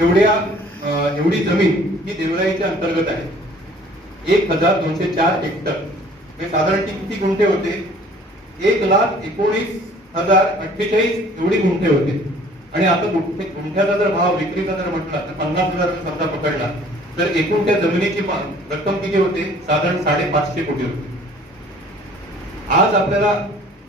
एवढ्या एवढी जमीन ही देवराईच्या अंतर्गत आहे. एक हजार दोनशे चार हेक्टर. म्हणजे साधारण ती किती गुंठे होते? एक लाख एकोणीस हजार अठ्ठेचाळीस एवढी गुंठे होते. आणि आता गुंठे गुंठ्याचा जर भाव विक्रीचा जर म्हटला तर पन्नास हजार जर समजा पकडला तर एकूण त्या जमिनीची रक्कम किती होते? साधारण साडेपाचशे कोटी होते. आज आपल्याला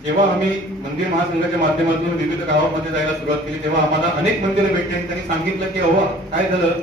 जेव्हा आम्ही मंदिर महासंघाच्या माध्यमातून विविध गावामध्ये जायला सुरुवात केली तेव्हा आम्हाला अनेक मंदिरं भेटली आणि त्यांनी सांगितलं की अव्वा काय झालं?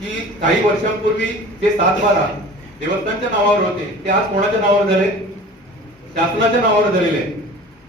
की काही वर्षांपूर्वी जे सात बारा देवस्थानच्या नावावर होते ते आज कोणाच्या नावावर झाले? शासनाच्या नावावर झालेले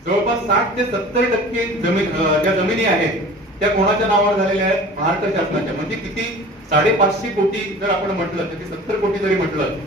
जवळपास साठ ते सत्तर टक्के जमीन ज्या जमिनी आहेत त्या कोणाच्या नावावर झालेल्या आहेत? महाराष्ट्र शासनाच्या. म्हणजे किती? साडेपाचशे कोटी जर आपण म्हटलं तर सत्तर कोटी जरी म्हटलं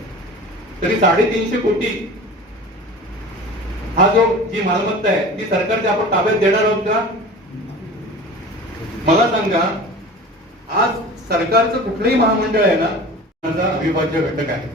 तरी साडेतीनशे कोटी हा जो जी मालमत्ता आहे ती सरकारच्या आपण ताब्यात देणार आहोत का? मला सांगा आज सरकारचं कुठलंही महामंडळ आहे ना त्याचा अविभाज्य घटक आहे.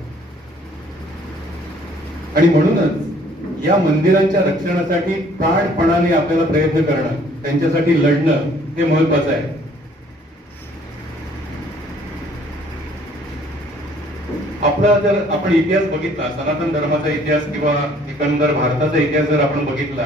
आणि म्हणूनच या मंदिरांच्या रक्षणासाठी प्राणपणाने आपल्याला प्रयत्न करणं त्यांच्यासाठी लढणं हे महत्वाचं आहे. आपला जर आपण इतिहास बघितला सनातन धर्माचा इतिहास किंवा एकंदर भारताचा इतिहास जर आपण बघितला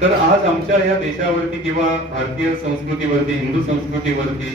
तर आज आमच्या या देशावरती किंवा भारतीय संस्कृतीवरती हिंदू संस्कृतीवरती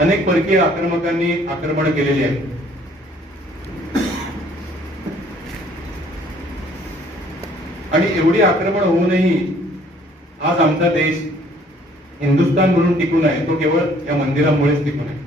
अनेक परकीय आक्रमकांनी आक्रमण केलेली आहे आणि एवढी आक्रमण होऊनही आज आमचा देश हिंदुस्थान म्हणून टिकून आहे तो केवळ या मंदिरामुळेच टिकून आहे.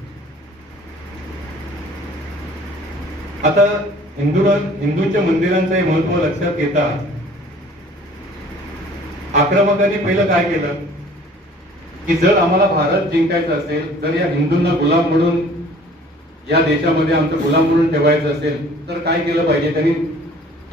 आता हिंदू हिंदूंच्या मंदिरांचं महत्त्व लक्षात घेता आक्रमकांनी पहिलं काय केलं? की जर आम्हाला भारत जिंकायचा असेल जर या हिंदूंना गुलाम म्हणून या देशामध्ये आमचं गुलाम म्हणून ठेवायचं असेल तर काय केलं पाहिजे? त्यांनी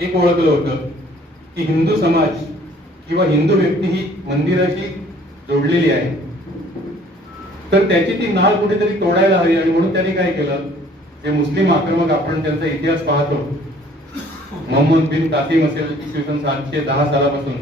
एक ओळखलं होतं की हिंदू समाज किंवा हिंदू व्यक्ती ही मंदिराशी जोडलेली आहे. तर त्याची ती नाळ कुठेतरी तोडायला हवी आणि म्हणून त्यांनी काय केलं? जे मुस्लिम आक्रमक आपण त्यांचा इतिहास पाहतो मोहम्मद बिन कासिम असेल इसवी सन सातशे दहा सालापासून.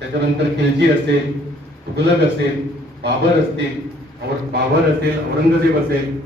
त्याच्यानंतर खिलजी असेल तुगलक असेल बाबर असतील और- बाबर असेल औरंगजेब असेल.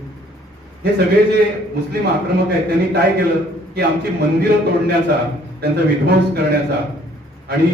हे सगळे जे मुस्लिम आक्रमक आहेत त्यांनी काय केलं? की आमची मंदिरं तोडण्याचा त्यांचा विध्वंस करण्याचा आणि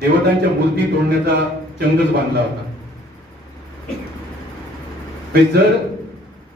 देवतांच्या मूर्ती तोडण्याचा चंगच बांधला होता. म्हणजे जर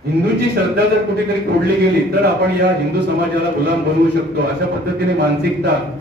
हिंदूंची श्रद्धा जर कुठेतरी तोडली गेली तर आपण या हिंदू समाजाला गुलाम बनवू शकतो. अशा पद्धतीने मानसिकता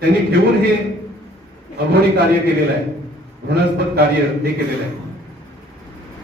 त्यांनी ठेवून हे अभोणी कार्य केलेलं आहे. घृणास्पद कार्य हे केलेलं आहे.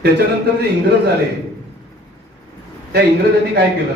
त्याच्यानंतर जे इंग्रज आले त्या इंग्रजांनी काय केलं?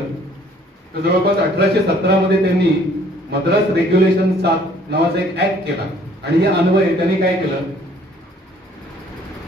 तर जवळपास अठराशे सतरा मध्ये त्यांनी मद्रास रेग्युलेशन सात नावाचा एक ऍक्ट केला. आणि या अन्वय त्यांनी काय केलं?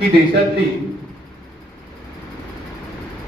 की देशातली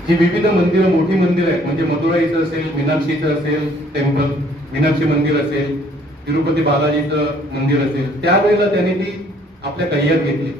जी विविध मंदिरं मोठी मंदिरं आहेत. म्हणजे मदुराईचं असेल मीनाक्षीचं असेल टेम्पल मीनाक्षी मंदिर असेल तिरुपती बालाजीचं मंदिर असेल त्यावेळेला त्यांनी ती आपल्या कह्यात घेतली.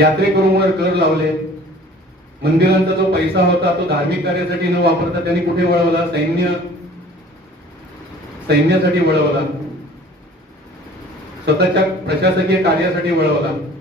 यात्रेकरूंवर कर लावले. मंदिरांचा जो पैसा होता तो धार्मिक कार्यासाठी न वापरता त्यांनी कुठे वळवला? सैन्य सैन्यासाठी वळवला. स्वतःच्या प्रशासकीय कार्यासाठी वळवला.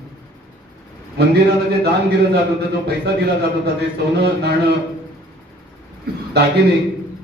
मंदिराला जे दान दिलं जात होतं जो पैसा दिला जात होता ते सोनं नाणं दागिने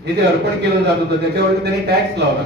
हे जे अर्पण केलं जात होतं त्याच्यावरती त्यांनी टॅक्स लावला.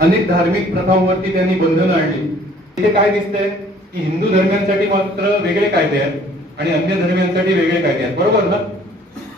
अनेक धार्मिक प्रथांवरती त्यांनी बंधनं आणली. इथे काय दिसतंय? की हिंदू धर्मियांसाठी मात्र वेगळे कायदे आहेत आणि अन्य धर्मियांसाठी वेगळे कायदे आहेत. बरोबर ना?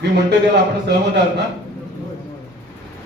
मी म्हणतो त्याला आपण सहमत आहात ना?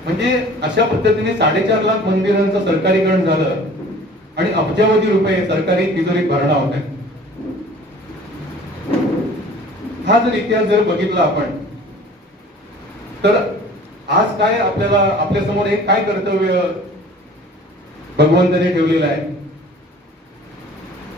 म्हणजे अशा पद्धतीने साडेचार लाख मंदिरांचं सरकारीकरण झालं. आणि अब्जावधी रुपये सरकारी तिजोरीत भरणा होत. हा जर इतिहास जर बघितला आपण तर आज काय आपल्याला आपल्यासमोर एक काय कर्तव्य भगवंताने ठेवलेलं आहे?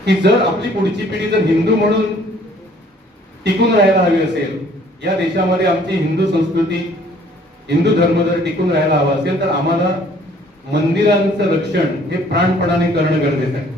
की जर आपली पुढची पिढी जर हिंदू म्हणून टिकून राहायला हवी असेल या देशामध्ये आमची हिंदू संस्कृती हिंदू धर्म जर टिकून राहायला हवा असेल तर आम्हाला मंदिरांचं रक्षण हे प्राणपणाने करणं गरजेचं आहे.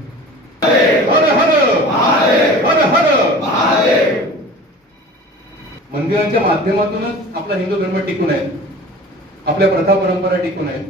मंदिरांच्या माध्यमातूनच आपला हिंदू धर्म टिकून आहे. आपल्या प्रथा परंपरा टिकून आहेत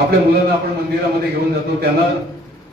आपल्या मुलांना आपण मंदिरामध्ये घेऊन जातो त्यांना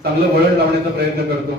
चांगलं वळण लावण्याचा प्रयत्न करतो.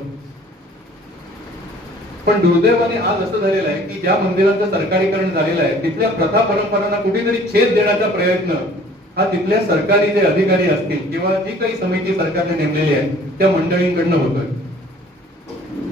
पण दुर्दैवाने आज असं झालेलं आहे की ज्या मंदिरांचं सरकारीकरण झालेलं आहे तिथल्या प्रथा परंपरांना कुठेतरी छेद देण्याचा प्रयत्न हा तिथल्या सरकारी जे अधिकारी असतील किंवा जी काही समिती सरकारने नेमलेली आहे त्या मंडळींकडनं होतोय.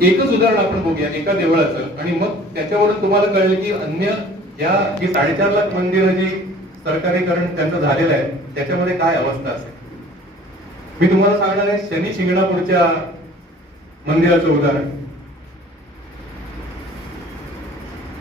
एकच उदाहरण आपण बघूया एका देवळाचं. आणि मग त्याच्यावरून तुम्हाला कळेल की अन्य या जी साडेचार लाख मंदिरं जी सरकारीकरण त्यांचं झालेलं आहे त्याच्यामध्ये काय अवस्था असेल? मी तुम्हाला सांगणार आहे शनी शिंगणापूरच्या मंदिराचं उदाहरण.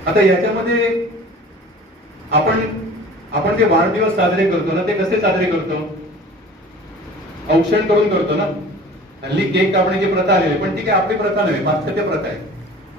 आता याच्यामध्ये आपण आपण जे वाढदिवस साजरे करतो ना ते कसे साजरे करतो? औषण करून करतो ना? हल्ली केक कापण्याची प्रथा आलेली पण ती आहे आपली प्रथा नव्हे पाश्चात्य प्रथा आहे.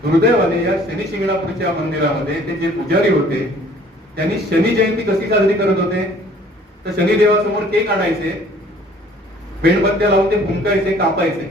दुर्दैवाने या शनी शिंगणापूरच्या मंदिरामध्ये ते जे पुजारी होते त्यांनी शनी जयंती कशी साजरी करत होते? तर शनिदेवासमोर केक आणायचे मेणबत्त्या लावून ते भुंकायचे कापायचे.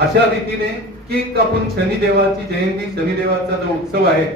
अशा रीतीने केक कापून शनिदेवाची जयंती शनिदेवाचा जो उत्सव आहे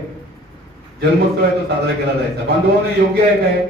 जन्मोत्सव आहे तो साजरा केला जायचा. बांधवाने योग्य आहे काय?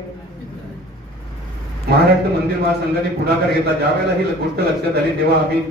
महाराष्ट्र मंदिर महासंघाने पुढाकार घेतला. ज्या वेळेला ही गोष्ट लक्षात आली तेव्हा आम्ही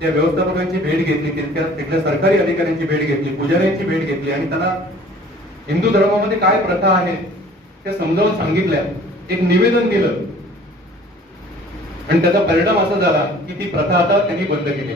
त्या व्यवस्थापकांची भेट घेतली तिथल्या तिथल्या सरकारी अधिकाऱ्यांची भेट घेतली पुजाऱ्यांची भेट घेतली आणि त्यांना हिंदू धर्मामध्ये काय प्रथा आहे त्या समजावून सांगितल्या. एक निवेदन दिलं आणि त्याचा परिणाम असा झाला की ती प्रथा आता त्यांनी बंद केली.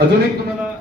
अजून एक तुम्हाला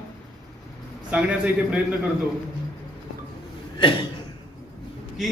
सांगण्याचा इथे प्रयत्न करतो. की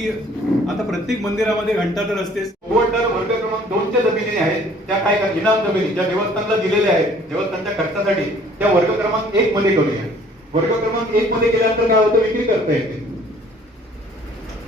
आता प्रत्येक मंदिरामध्ये घंटा तर असतेच. वर्ग क्रमांक दोनच्या जमिनी आहेत. त्या काय का इनाम जमिनी ज्या देवस्थानला दिलेल्या आहेत देवस्थानच्या खर्चासाठी त्या वर्ग क्रमांक एक मध्ये करूया वर्ग क्रमांक एक मध्ये केल्यानंतर काय होतं? विक्री करता येते.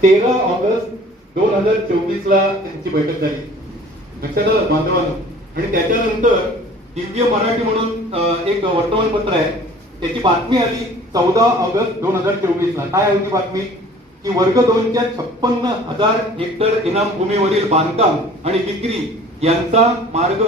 तेरा ऑगस्ट दोन हजार चोवीस ला त्यांची बैठक झाली. लक्षात आलं बांधवांनो? आणि त्याच्यानंतर दिव्य मराठी म्हणून एक वर्तमानपत्र आहे. त्याची बातमी आली चौदा ऑगस्ट दोन हजार चोवीस ला काय होती बातमी? की वर्ग दोनच्या छप्पन्न हजार हेक्टर इनाम भूमीवरील बांधकाम आणि विक्री यांचा मार्ग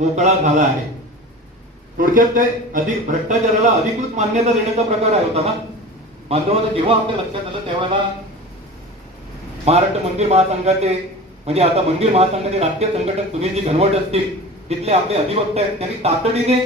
मोकळा झाला आहे. थोडक्यात ते अधिक भ्रष्टाचाराला अधिकृत मान्यता देण्याचा प्रकार आहे होता ना? बांधवांना जेव्हा आपल्या लक्षात आलं तेव्हा महाराष्ट्र मंदिर महासंघाचे म्हणजे आता मंदिर महासंघाचे राष्ट्रीय संघटक सुनीलजी घनवट असतील तिथले आपले अधिवक्ता आहेत. त्यांनी तातडीने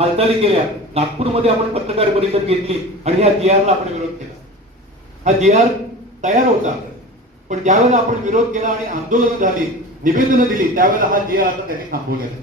हालचाली केल्या. नागपूरमध्ये आपण पत्रकार परिषद घेतली आणि ह्या जीआरला ला आपण विरोध केला. हा जी आर तयार होता. पण ज्यावेळेला आपण विरोध केला आणि आंदोलन झाली निवेदनं दिली त्यावेळेला हा जी आर त्यांनी थांबवलेला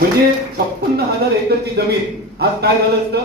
म्हणजे छप्पन्न हजार एकरची जमीन आज काय झालं असतं?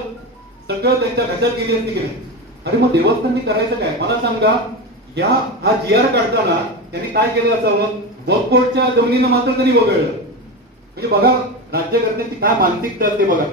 सगळं त्यांच्या घशात गेली असती की नाही? अरे मग देवस्थाननी करायचं काय? मला सांगा या हा जी आर काढताना त्यांनी काय केलं असावं? वक्फ बोर्डच्या जमिनीनं मात्र त्यांनी वगळलं. म्हणजे बघा राज्यकर्त्यांची काय मानसिकता असते बघा.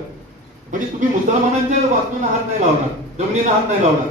म्हणजे तुम्ही मुसलमानांच्या वास्तून हात नाही लावणार जमिनीला हात नाही लावणार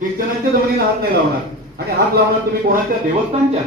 ख्रिश्चनांच्या जमिनीला हात नाही लावणार. आणि हात लावणार तुम्ही कोणाच्या? देवस्थानच्या.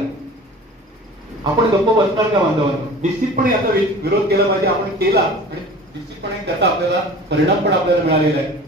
आपण गप्प बसणार का बांधवांना निश्चितपणे याचा विरोध केला पाहिजे. आपण केला आणि निश्चितपणे त्याचा आपल्याला परिणाम पण आपल्याला मिळालेला आहे.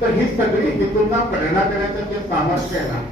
तर ही सगळी हिंदूंना प्रेरणा देण्याचं जे सामर्थ्य आहे ना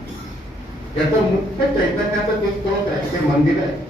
याचं मुख्य चैतन्याचं जे स्रोत आहे ते मंदिर आहे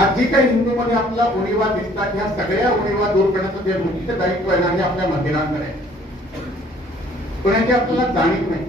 आज जी काही हिंदूमध्ये आपला उणीवा दिसतात ह्या सगळ्या उणीवा दूर करण्याचं जे मुख्य दायित्व आहे ना हे आपल्या मंदिरांकडे आहे. पण याची आपल्याला जाणीव नाही.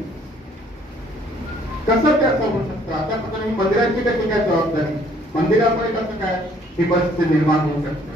कसं ते असं होऊ शकतं? आता पत्र ही मंदिराची कशी काय जबाबदारी? मंदिरामुळे कसं काय ही परिस्थिती निर्माण होऊ शकतं?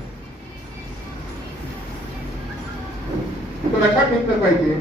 तो लक्षात घेतलं पाहिजे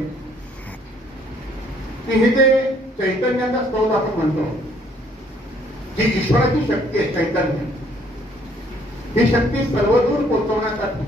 की हे जे चैतन्याचा स्रोत आपण म्हणतो जी ईश्वराची शक्ती आहे चैतन्य. ही शक्ती सर्वदूर पोहोचवण्यासाठी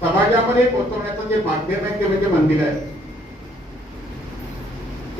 समाजामध्ये पोहोचवण्याचं जे माध्यम आहे ते म्हणजे मंदिर आहे.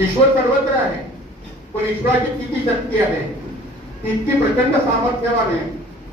ईश्वर सर्वत्र आहे पण ईश्वराची किती शक्ती आहे इतकी प्रचंड सामर्थ्यवान आहे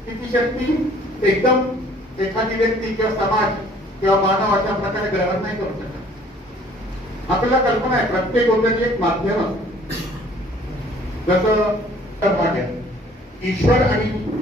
की ती शक्ती एकदम एखादी व्यक्ती किंवा समाज किंवा मानव अशा प्रकारे ग्रहण नाही करू शकत. आपल्याला कल्पना आहे प्रत्येक गोष्टीचे एक माध्यम असतं. जसं टमाट ईश्वर आणि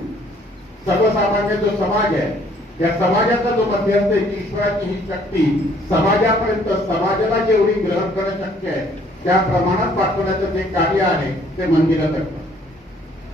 सर्वसामान्य जो समाज आहे या समाजाचा जो मध्य असते की ईश्वराची ही शक्ती समाजापर्यंत समाजाला जेवढी ग्रहण करणं शक्य आहे त्या प्रमाणात पाठवण्याचं जे कार्य आहे ते मंदिरात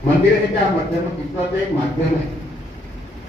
मंदिर हे त्या माध्यम ईश्वराचं एक माध्यम आहे.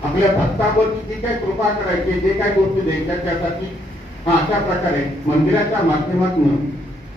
आपल्या भक्तावरती जी काही कृपा करायची जे काही गोष्टी द्यायच्या त्यासाठी हा अशा प्रकारे मंदिराच्या माध्यमातून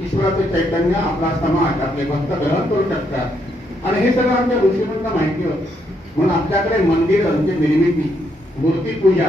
ईश्वराचं चैतन्य आपला समाज आपले भक्त ग्रहण करू शकतात. आणि हे सगळं आमच्या ऋषीमुलांना माहिती होतं. म्हणून आपल्याकडे मंदिर म्हणजे निर्मिती मूर्ती पूजा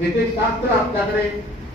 याचे शास्त्र आपल्याकडे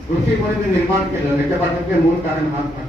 ऋषीमुनींनी निर्माण केलं याच्या पाठीचे मूळ कारण हाच आहे.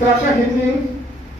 तर आता हे जे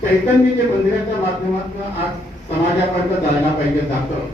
चैतन्य जे मंदिराच्या माध्यमातून आज समाजापर्यंत जायला पाहिजे जातं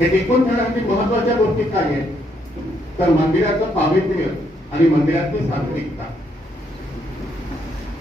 हे टिकून ठेवण्याची महत्त्वाच्या गोष्टी काय आहेत? तर मंदिराचं पावित्र्य आणि मंदिरातली सात्विकता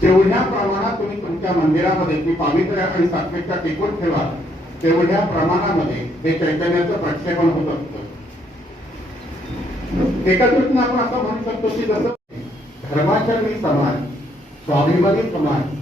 जेवढ्या प्रमाणात तुम्ही तुमच्या मंदिरामध्ये ती पावित्र्य आणि सात्विकता टिकून ठेवा तेवढ्या प्रमाणामध्ये हे चैतन्याचं प्रक्षेपण होत असतं. एका आपण असं म्हणू शकतो की जसं धर्माचरणी समाज स्वाभिमानी समाज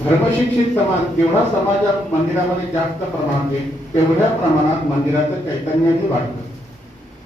धर्मशिक्षित समाज जेवढा समाज मंदिरामध्ये जास्त प्रमाण देईल तेवढ्या प्रमाणात मंदिराचं चैतन्यही वाढतं.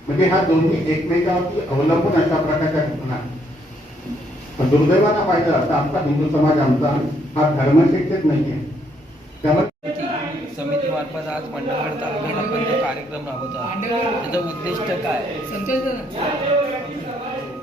म्हणजे ह्या दोन्ही एकमेकांवरती अवलंबून अशा प्रकारच्या घटना पण दुर्दैवानं पाहिलं तर आमचा हिंदू समाज आमचा हा धर्मशिक्षित नाहीये त्यामुळे समितीमार्फत आज मंडळगड तालुक्यात आपण जो कार्यक्रम राबवत त्याचं उद्दिष्ट काय?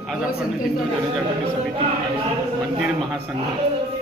आज आपण हिंदू जनजागृती समिती आणि मंदिर महासंघ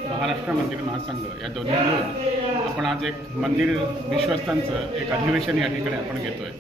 महाराष्ट्र मंदिर महासंघ या दोन्ही मिळून आपण आज एक मंदिर विश्वस्तांचं एक अधिवेशन या ठिकाणी आपण घेतोय.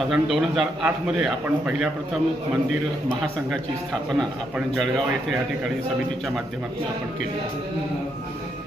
साधारण दोन हजार आठमध्ये आपण पहिल्या प्रथम मंदिर महासंघाची स्थापना आपण जळगाव येथे या ठिकाणी समितीच्या माध्यमातून आपण केली.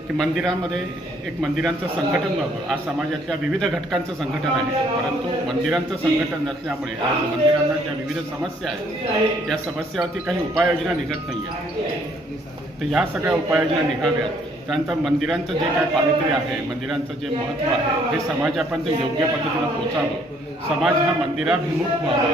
की मंदिरामध्ये एक मंदिरांचं संघटन व्हावं. आज समाजातल्या विविध घटकांचं संघटन आहे. परंतु मंदिरांचं संघटन नसल्यामुळे आज मंदिरांना ज्या विविध समस्या आहेत या समस्यावरती काही उपाययोजना निघत नाही आहेत तर या सगळ्या उपाययोजना निघाव्यात. त्यानंतर मंदिरांचं जे काय पावित्र्य आहे मंदिरांचं जे महत्त्व आहे हे समाजापर्यंत योग्य पद्धतीनं पोचावं समाज हा मंदिराभिमुख व्हावा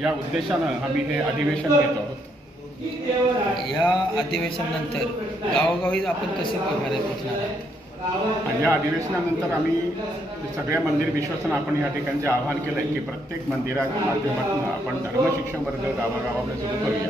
या उद्देशानं आम्ही हे अधिवेशन घेत आहोत. या अधिवेशनानंतर गावोगावी आपण कसे प्रकारे पोहोचणार आहोत? आणि या अधिवेशनानंतर आम्ही सगळ्या मंदिर विश्वासानं आपण या ठिकाणचे आवाहन केलं आहे की प्रत्येक मंदिराच्या माध्यमातून आपण धर्मशिक्षण वर्ग गावागावाकडे सुरू करूया.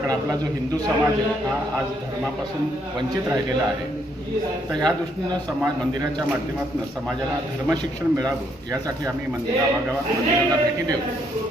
कारण आपला जो हिंदू समाज आहे हा आज धर्मापासून वंचित राहिलेला आहे. तर या दृष्टीनं समाज मंदिराच्या माध्यमातून समाजाला धर्मशिक्षण मिळावं यासाठी आम्ही मंदिर गावागावात मंदिराला भेटी देऊ.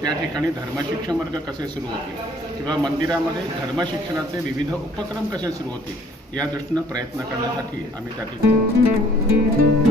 त्या ठिकाणी धर्मशिक्षण वर्ग कसे सुरू होतील? किंवा मंदिरामध्ये धर्मशिक्षणाचे विविध उपक्रम कसे सुरू होतील या दृष्टीनं प्रयत्न करण्यासाठी आम्ही त्या ठिकाणी